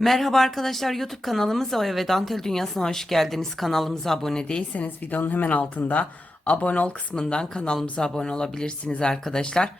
Merhaba arkadaşlar YouTube kanalımız Oya ve Dantel Dünyası'na hoş geldiniz. Kanalımıza abone değilseniz videonun hemen altında abone ol kısmından kanalımıza abone olabilirsiniz arkadaşlar.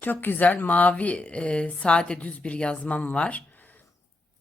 Çok güzel mavi e, sade düz bir yazmam var.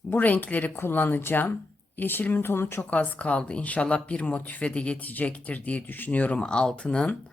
Bu renkleri kullanacağım. Yeşilimin tonu çok az kaldı. İnşallah bir motife de yetecektir diye düşünüyorum altının.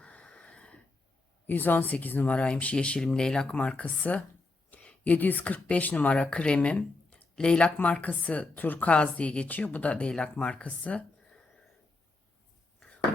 118 numaraymış yeşilim leylak markası. 745 numara kremim. Leylak markası turkuaz diye geçiyor. Bu da leylak markası.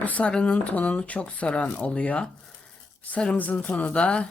Bu sarının tonunu çok soran oluyor. Sarımızın tonu da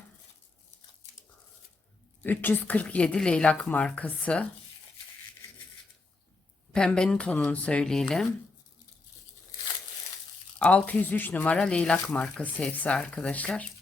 347 leylak markası. Pembenin tonunu söyleyelim. 603 numara leylak markası hepsi arkadaşlar.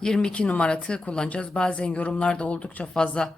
22 numara tığ kullanacağız. Bazen yorumlarda oldukça fazla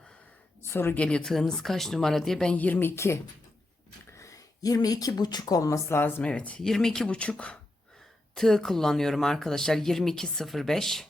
soru geliyor. Tığınız kaç numara diye. Ben 22. 22 buçuk olması lazım. Evet. 22 buçuk tığ kullanıyorum arkadaşlar. 2205.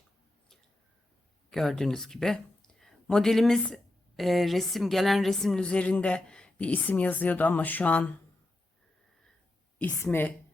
Gördüğünüz gibi. Modelimiz e, resim gelen resmin üzerinde bir isim yazıyordu ama şu an ismi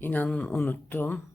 inanın unuttum.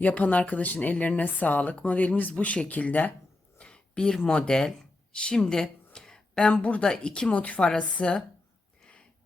Yapan arkadaşın ellerine sağlık. Modelimiz bu şekilde. Bir model. Şimdi ben burada iki motif arası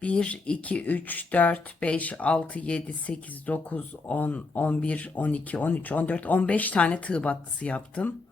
1, 2, 3, 4, 5, 6, 7, 8, 9, 10, 11, 12, 13, 14, 15 tane tığ battısı yaptım.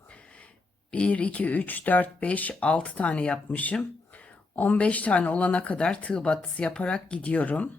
1, 2, 3, 4, 5, 6 tane yapmışım. 15 tane olana kadar tığ battısı yaparak gidiyorum.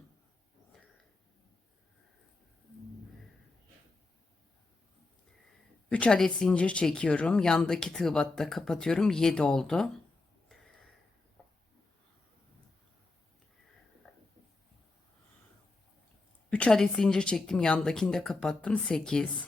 Üç adet zincir çekiyorum. Yandaki tığ batta kapatıyorum. 7 oldu. Üç adet zincir çektim. Yandakini kapattım. 8.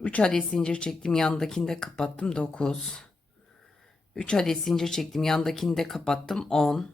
3 adet zincir çektim. Yandakini kapattım. 9. 3 adet zincir çektim. Yandakini kapattım. 10.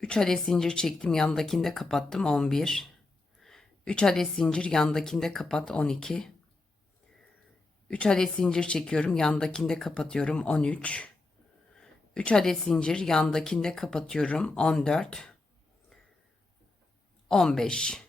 3 adet zincir çektim. Yandakini kapattım. 11. 3 adet zincir yandakinde kapat 12. 3 adet zincir çekiyorum. Yandakinde kapatıyorum 13. 3 adet zincir yandakinde kapatıyorum 14. 15.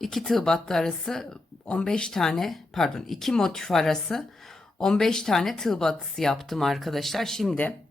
2 tığ battı arası 15 tane pardon 2 motif arası 15 tane tığ battısı yaptım arkadaşlar. Şimdi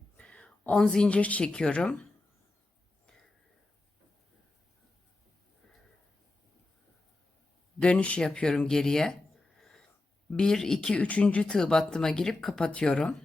10 zincir çekiyorum. Dönüş yapıyorum geriye. 1 2 3. tığ battıma girip kapatıyorum.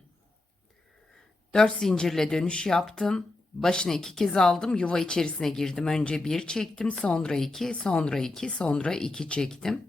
4 zincirle dönüş yaptım. Başına iki kez aldım. Yuva içerisine girdim. Önce 1 çektim, sonra 2, sonra 2, sonra 2 çektim.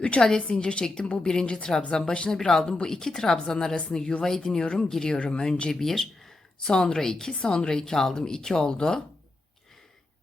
3 adet zincir çektim. Bu birinci trabzan. Başına bir aldım. Bu iki trabzan arasını yuva ediniyorum. Giriyorum. Önce 1, sonra 2, sonra 2 aldım. 2 oldu.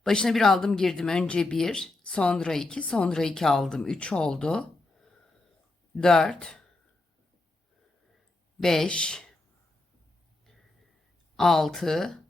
Başına bir aldım girdim. Önce 1, sonra 2, sonra 2 aldım. 3 oldu. 4, 5, 6,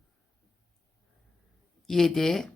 7,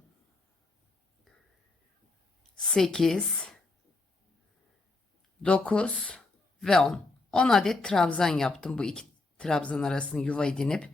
8, 9 ve 10. 10 adet trabzan yaptım bu iki trabzan arasını yuva edinip.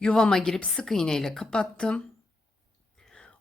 Yuvama girip sık iğne ile kapattım.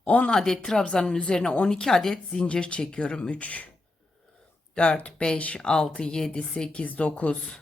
10 adet trabzanın üzerine 12 adet zincir çekiyorum. 3 4 5 6 7 8 9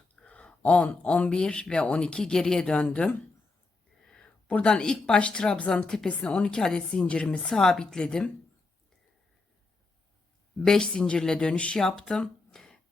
10 11 ve 12 geriye döndüm. Buradan ilk baş trabzanın tepesine 12 adet zincirimi sabitledim. 5 zincirle dönüş yaptım.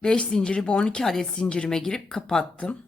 5 zinciri bu 12 adet zincirime girip kapattım.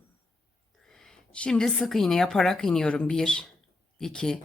Şimdi sık iğne yaparak iniyorum. 1 2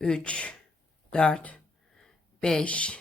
3 4 5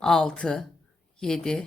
6 7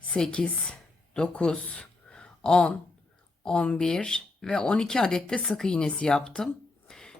8 9 10 11 ve 12 adet de sık iğnesi yaptım.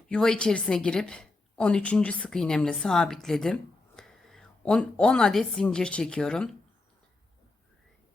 Yuva içerisine girip 13. sık iğnemle sabitledim. 10, 10 adet zincir çekiyorum.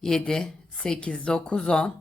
7 8 9 10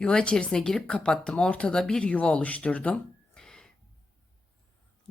yuva içerisine girip kapattım. Ortada bir yuva oluşturdum.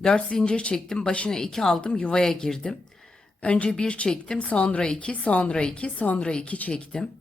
4 zincir çektim. Başına 2 aldım. Yuvaya girdim. Önce 1 çektim. Sonra 2. Sonra 2. Sonra 2 çektim.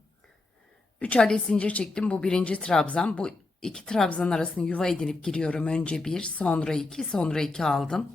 3 adet zincir çektim. Bu birinci trabzan. Bu iki trabzan arasını yuva edinip giriyorum. Önce bir, sonra iki, sonra iki aldım.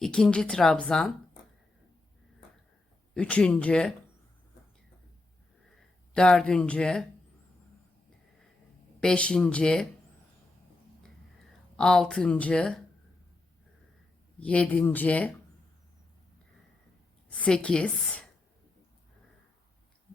İkinci trabzan. Üçüncü. Dördüncü. Beşinci. Altıncı. Yedinci. Sekiz.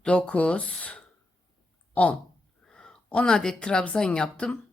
Dokuz. 10. 10 adet trabzan yaptım.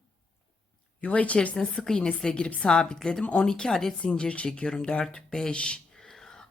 Yuva içerisine sık iğnesiyle girip sabitledim. 12 adet zincir çekiyorum. 4, 5,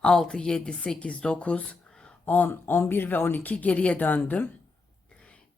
6, 7, 8, 9, 10, 11 ve 12 geriye döndüm.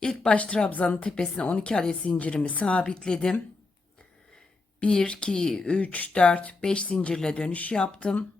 İlk baş trabzanın tepesine 12 adet zincirimi sabitledim. 1, 2, 3, 4, 5 zincirle dönüş yaptım.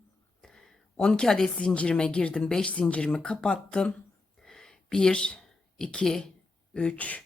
12 adet zincirime girdim. 5 zincirimi kapattım. 1, 2, 3,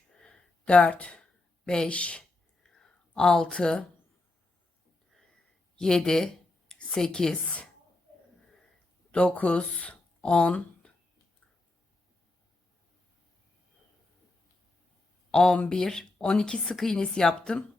4, 5, 6, 7, 8, 9, 10, 11, 12 sık iğnesi yaptım.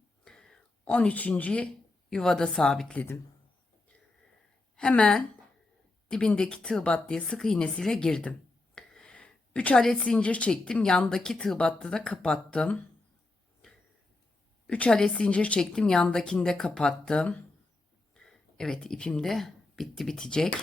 13. yuvada sabitledim. Hemen dibindeki tığ battıya sık iğnesiyle girdim. 3 adet zincir çektim. Yandaki tığ battı da kapattım. 3 adet zincir çektim. Yandakini de kapattım. Evet ipim de bitti bitecek.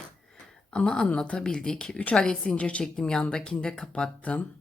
Ama anlatabildik. 3 adet zincir çektim. Yandakini de kapattım.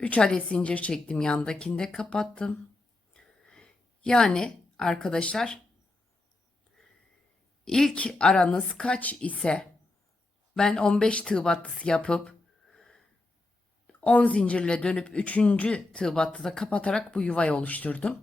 3 adet zincir çektim. Yandakini de kapattım. Yani arkadaşlar ilk aranız kaç ise ben 15 tığ battısı yapıp 10 zincirle dönüp 3. tığ battıda kapatarak bu yuvayı oluşturdum.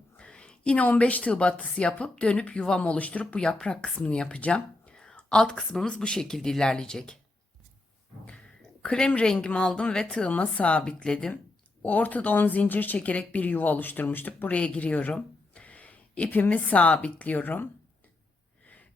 Yine 15 tığ battısı yapıp dönüp yuvam oluşturup bu yaprak kısmını yapacağım. Alt kısmımız bu şekilde ilerleyecek. Krem rengimi aldım ve tığıma sabitledim. Ortada 10 zincir çekerek bir yuva oluşturmuştuk. Buraya giriyorum. İpimi sabitliyorum.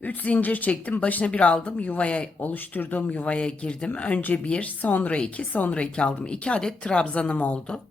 3 zincir çektim. Başına bir aldım. Yuvaya oluşturduğum yuvaya girdim. Önce bir, sonra iki, sonra iki aldım. 2 adet trabzanım oldu.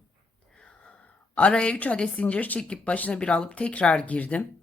Araya 3 adet zincir çekip başına bir alıp tekrar girdim.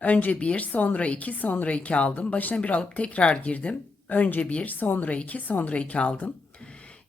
Önce bir, sonra iki, sonra iki aldım. Başına bir alıp tekrar girdim. Önce bir, sonra iki, sonra iki aldım.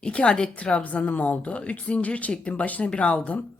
2 adet trabzanım oldu. 3 zincir çektim. Başına bir aldım.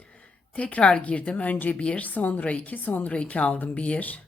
Tekrar girdim. Önce bir, sonra iki, sonra iki aldım. Bir,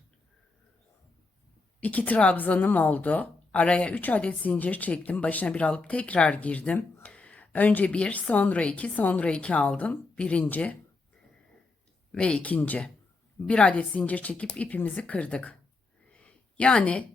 2 trabzanım oldu. Araya 3 adet zincir çektim. Başına bir alıp tekrar girdim. Önce bir, sonra iki, sonra iki aldım. Birinci ve ikinci. Bir adet zincir çekip ipimizi kırdık. Yani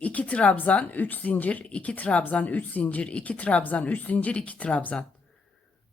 2 trabzan, 3 zincir, 2 trabzan, 3 zincir, 2 trabzan, 3 zincir, 2 trabzan.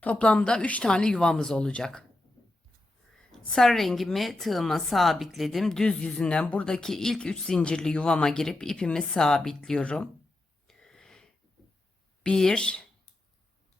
Toplamda 3 tane yuvamız olacak. Sarı rengimi tığıma sabitledim. Düz yüzünden buradaki ilk 3 zincirli yuvama girip ipimi sabitliyorum. 1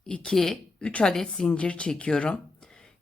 2 3 adet zincir çekiyorum.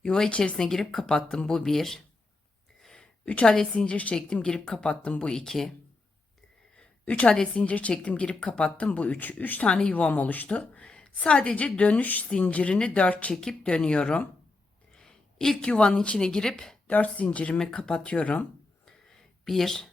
Yuva içerisine girip kapattım. Bu 1. 3 adet zincir çektim, girip kapattım. Bu 2. 3 adet zincir çektim, girip kapattım. Bu 3. 3 tane yuvam oluştu. Sadece dönüş zincirini 4 çekip dönüyorum. İlk yuvanın içine girip 4 zincirimi kapatıyorum. 1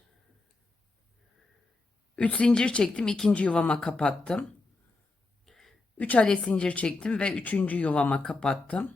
3 zincir çektim, ikinci yuvama kapattım. 3 adet zincir çektim ve üçüncü yuvama kapattım.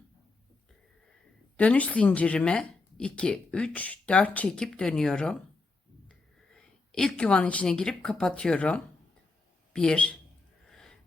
Dönüş zincirime 2 3 4 çekip dönüyorum. İlk yuvanın içine girip kapatıyorum. 1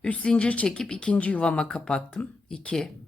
3 zincir çekip ikinci yuvama kapattım. 2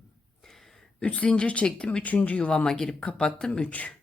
3 zincir çektim. 3. yuvama girip kapattım. 3.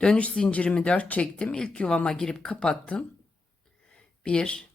Dönüş zincirimi 4 çektim. İlk yuvama girip kapattım. 1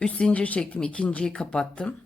3 zincir çektim. ikinciyi kapattım.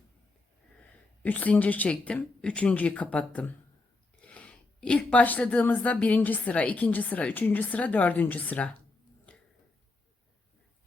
3 zincir çektim. Üçüncüyü kapattım. İlk başladığımızda birinci sıra, ikinci sıra, üçüncü sıra, dördüncü sıra.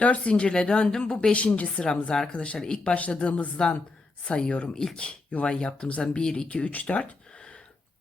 4 zincirle döndüm. Bu 5. sıramız arkadaşlar. İlk başladığımızdan sayıyorum. İlk yuvayı yaptığımızdan 1, 2, 3, 4.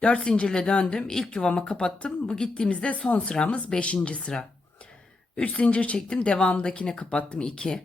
4 zincirle döndüm. İlk yuvama kapattım. Bu gittiğimizde son sıramız 5. sıra. 3 zincir çektim. Devamındakine kapattım 2.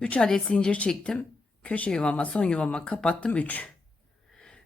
3 adet zincir çektim. Köşe yuvama son yuvama kapattım 3.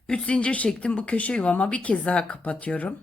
3 zincir çektim. Bu köşe yuvama bir kez daha kapatıyorum.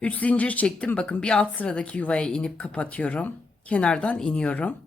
3 zincir çektim. Bakın bir alt sıradaki yuvaya inip kapatıyorum. Kenardan iniyorum.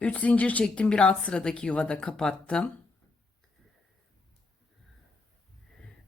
3 zincir çektim. Bir alt sıradaki yuvada kapattım.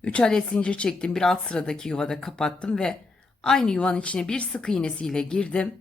3 adet zincir çektim. Bir alt sıradaki yuvada kapattım ve aynı yuvanın içine bir sık iğnesiyle girdim.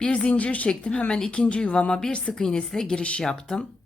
Bir zincir çektim. Hemen ikinci yuvama bir sık iğnesiyle giriş yaptım.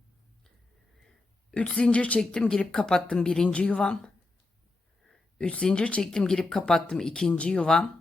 3 zincir çektim. Girip kapattım birinci yuvam. 3 zincir çektim. Girip kapattım ikinci yuvam.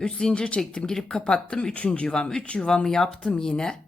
3 zincir çektim. Girip kapattım üçüncü yuvam. 3 yuvamı yaptım yine.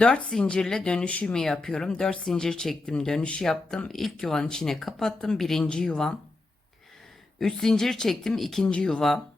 4 zincirle dönüşümü yapıyorum. 4 zincir çektim. Dönüş yaptım. İlk yuvanın içine kapattım. Birinci yuvam. 3 zincir çektim. ikinci yuvam.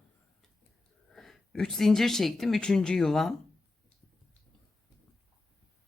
3 zincir çektim. Üçüncü yuvam.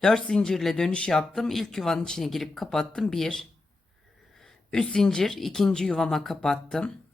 4 zincirle dönüş yaptım. İlk yuvanın içine girip kapattım. 1 3 zincir ikinci yuvama kapattım.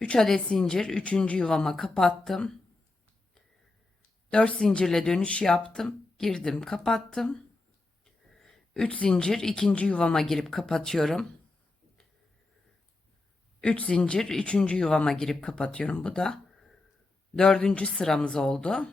3 adet zincir üçüncü yuvama kapattım. 4 zincirle dönüş yaptım. Girdim, kapattım. 3 zincir ikinci yuvama girip kapatıyorum. 3 zincir üçüncü yuvama girip kapatıyorum. Bu da dördüncü sıramız oldu.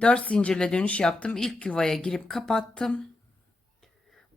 4 zincirle dönüş yaptım. İlk yuvaya girip kapattım.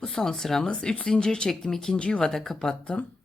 Bu son sıramız. 3 zincir çektim. ikinci yuvada kapattım.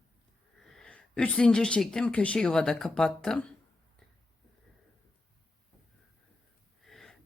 3 zincir çektim. Köşe yuvada kapattım.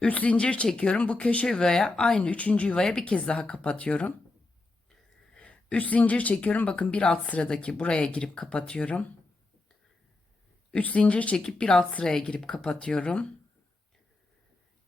3 zincir çekiyorum. Bu köşe yuvaya aynı 3. yuvaya bir kez daha kapatıyorum. 3 zincir çekiyorum. Bakın bir alt sıradaki buraya girip kapatıyorum. 3 zincir çekip bir alt sıraya girip kapatıyorum.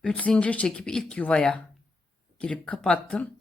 3 zincir çekip ilk yuvaya girip kapattım.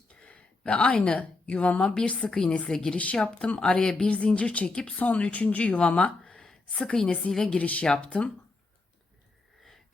Ve aynı yuvama bir sık iğnesiyle giriş yaptım. Araya bir zincir çekip son üçüncü yuvama sık iğnesiyle giriş yaptım.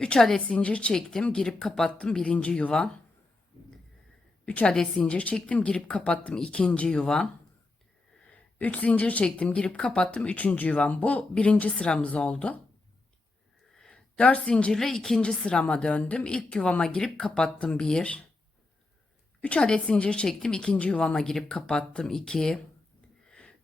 3 adet zincir çektim. Girip kapattım birinci yuva. 3 adet zincir çektim. Girip kapattım ikinci yuva. 3 zincir çektim. Girip kapattım üçüncü yuvam. Bu birinci sıramız oldu. 4 zincirle ikinci sırama döndüm. İlk yuvama girip kapattım 1. 3 adet zincir çektim. ikinci yuvama girip kapattım 2.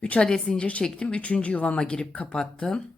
3 adet zincir çektim. Üçüncü yuvama girip kapattım.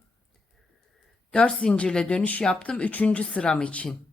4 zincirle dönüş yaptım. Üçüncü sıram için.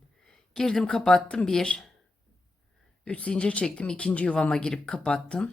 Girdim kapattım. 1. 3 zincir çektim. ikinci yuvama girip kapattım.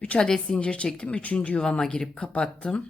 3 adet zincir çektim. Üçüncü yuvama girip kapattım.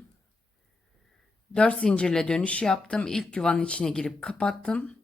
4 zincirle dönüş yaptım. İlk yuvanın içine girip kapattım.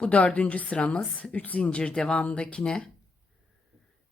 Bu dördüncü sıramız. 3 zincir devamındakine.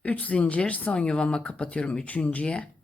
3 zincir son yuvama kapatıyorum üçüncüye.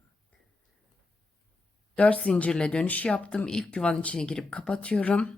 4 zincirle dönüş yaptım. İlk yuvanın içine girip kapatıyorum.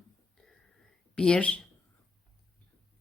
1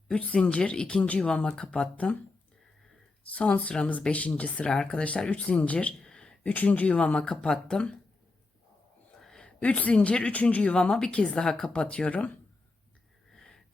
3 zincir ikinci yuvama kapattım. Son sıramız 5. sıra arkadaşlar. 3 zincir 3. yuvama kapattım. 3 zincir 3. yuvama bir kez daha kapatıyorum.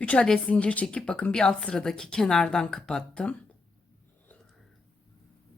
3 adet zincir çekip bakın bir alt sıradaki kenardan kapattım.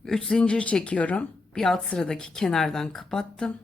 3 zincir çekiyorum. Bir alt sıradaki kenardan kapattım.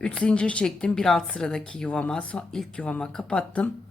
3 zincir çektim. Bir alt sıradaki yuvama, son, ilk yuvama kapattım.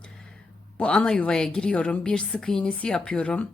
Bu ana yuvaya giriyorum. Bir sık iğnesi yapıyorum.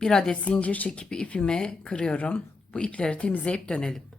Bir adet zincir çekip ipimi kırıyorum. Bu ipleri temizleyip dönelim.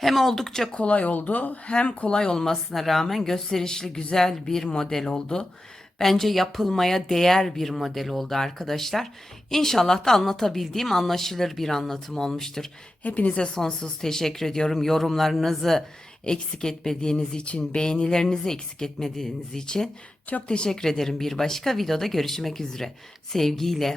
Hem oldukça kolay oldu hem kolay olmasına rağmen gösterişli güzel bir model oldu. Bence yapılmaya değer bir model oldu arkadaşlar. İnşallah da anlatabildiğim anlaşılır bir anlatım olmuştur. Hepinize sonsuz teşekkür ediyorum. Yorumlarınızı eksik etmediğiniz için, beğenilerinizi eksik etmediğiniz için çok teşekkür ederim. Bir başka videoda görüşmek üzere. Sevgiyle,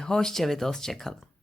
hoşça ve dostça kalın.